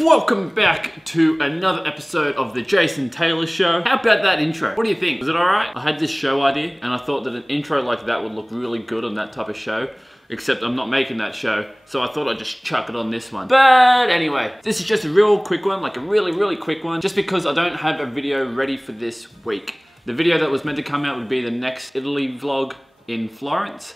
Welcome back to another episode of the Jason Taylor Show. How about that intro? What do you think? Was it alright? I had this show idea and I thought that an intro like that would look really good on that type of show. Except I'm not making that show, so I thought I'd just chuck it on this one. But anyway, this is just a real quick one, like a really, really quick one, just because I don't have a video ready for this week. The video that was meant to come out would be the next Italy vlog in Florence,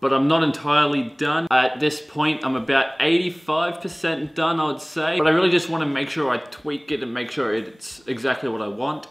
but I'm not entirely done. At this point, I'm about 85% done, I would say. But I really just wanna make sure I tweak it and make sure it's exactly what I want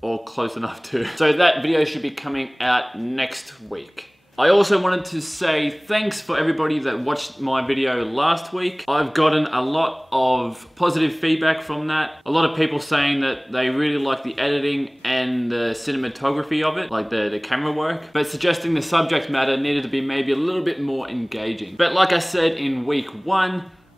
or close enough to. So that video should be coming out next week. I also wanted to say thanks for everybody that watched my video last week. I've gotten a lot of positive feedback from that. A lot of people saying that they really like the editing and the cinematography of it, like the, the camera work, but suggesting the subject matter needed to be maybe a little bit more engaging. But like I said in week one,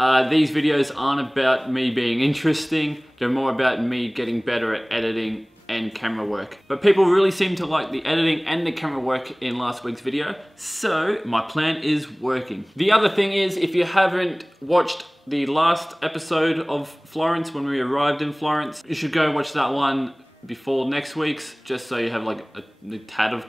uh, these videos aren't about me being interesting, they're more about me getting better at editing and camera work. But people really seem to like the editing and the camera work in last week's video, so my plan is working. The other thing is, if you haven't watched the last episode of Florence when we arrived in Florence, you should go watch that one before next week's, just so you have like a, a, tad of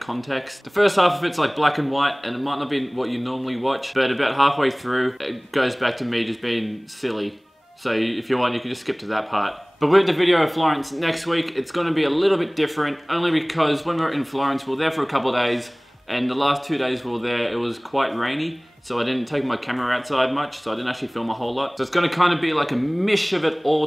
context. The first half of it's like black and white, and it might not be what you normally watch, but about halfway through, it goes back to me just being silly. So if you want, you can just skip to that part. But with the video of Florence next week, it's gonna be a little bit different, only because when we were in Florence, we were there for a couple days, and the last two days we were there, it was quite rainy, so I didn't take my camera outside much, so I didn't actually film a whole lot. So it's gonna kind of be like a mish of it all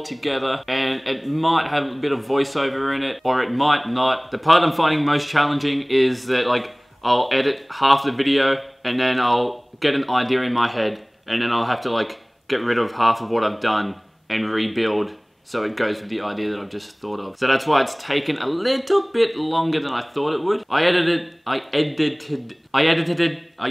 together, and it might have a bit of voiceover in it, or it might not. The part I'm finding most challenging is that like, I'll edit half the video, and then I'll get an idea in my head, and then I'll have to like, get rid of half of what I've done and rebuild so it goes with the idea that I've just thought of. So that's why it's taken a little bit longer than I thought it would. I edited, I edited, I edited, I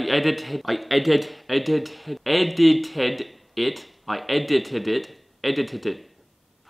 edited, I edited, edited, edited it, I edited it, edited it.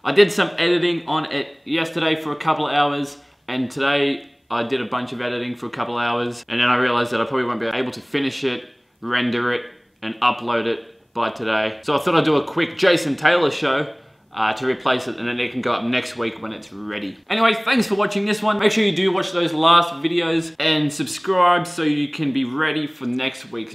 I did some editing on it yesterday for a couple of hours and today I did a bunch of editing for a couple of hours and then I realized that I probably won't be able to finish it, render it, and upload it by today. So I thought I'd do a quick Jason Taylor show uh, to replace it and then it can go up next week when it's ready. Anyway, thanks for watching this one. Make sure you do watch those last videos and subscribe so you can be ready for next week's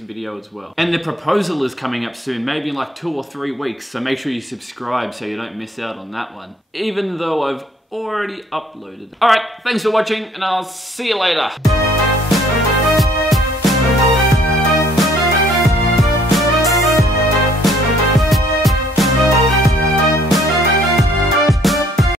video as well. And the proposal is coming up soon, maybe in like two or three weeks, so make sure you subscribe so you don't miss out on that one. Even though I've already uploaded. All right, thanks for watching and I'll see you later.